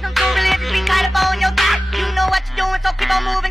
be You know what you're doing, so keep on moving.